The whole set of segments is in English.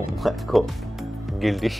Oh my god. Guilty.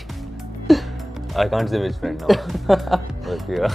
I can't say which friend now. but yeah.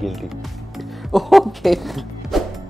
Guilty.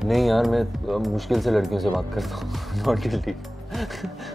नहीं यार मैं मुश्किल से लड़कियों से बात करता हूँ not guilty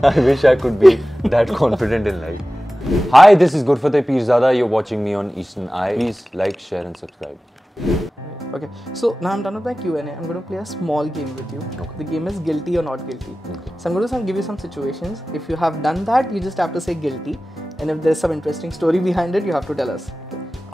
I wish I could be that confident in life hi this is good Gurfateh Pirzada you watching me on Eastern Eye please like share and subscribe okay so now i'm done with my q&a i'm going to play a small game with you. Okay. the game is guilty or not guilty. Okay. so i'm going to some, give you some situations. If you have done that you just have to say guilty. And if there's some interesting story behind it you have to tell us.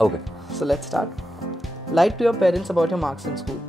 Okay. So let's start. Lied to your parents about your marks in school.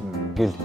Mm, guilty.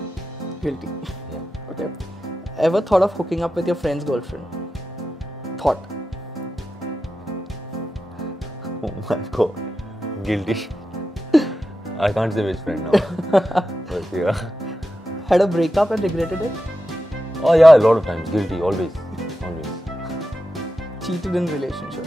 Guilty. Yeah. okay. Ever thought of hooking up with your friend's girlfriend? Thought. Oh my god. Guilty. I can't say which friend now. but yeah. Had a breakup and regretted it? Oh yeah, a lot of times. Guilty, always. Always. Cheated in relationship.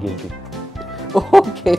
Guilty. Okay.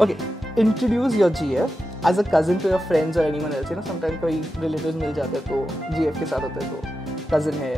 okay. Introduce your GF as a cousin to your friends or anyone else. You know, sometimes कोई relatives मिल जाते हैं तो GF के साथ होते हैं तो cousin है.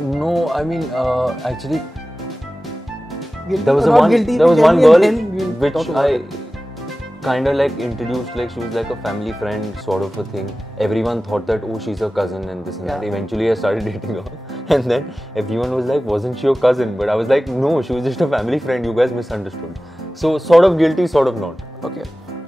No, I mean, uh, actually, Guilty there was or not one, guilty, there was one girl we'll which I kind of like introduced, like she was like a family friend sort of a thing. Everyone thought that oh she's a cousin and this and that. Eventually, I started dating her, and then everyone was like, wasn't she your cousin? But I was like, no, she was just a family friend. You guys misunderstood. So sort of guilty, sort of not. Okay.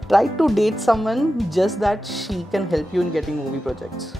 Tried to date someone just that she can help you in getting movie projects.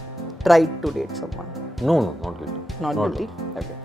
Tried to date someone. No, no, not guilty. Not, guilty. Okay.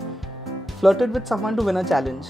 Flirted with someone to win a challenge.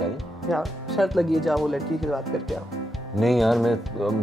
है चाहिए। हाँ शर्त लगी है जाओ वो लड़की से बात करके आओ। नहीं यार मैं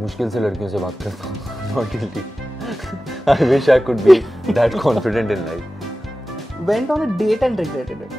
मुश्किल से लड़कियों से बात करता हूँ not guilty I wish I could be that confident in life went on a date and regretted it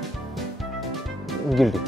guilty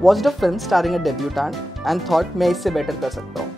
watched the film starring a debutante and thought मैं इससे बेटर कर सकता हूँ.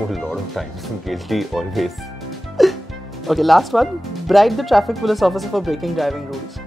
ओह lord of times guilty always okay last one bribe the traffic police officer for breaking driving rules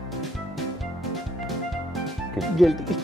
guilty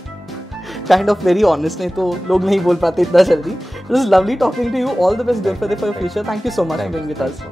kind of very honest नहीं तो लोग नहीं बोल पाते इतना जल्दी. It is lovely talking to you all the best good for the future thank you so much for being with us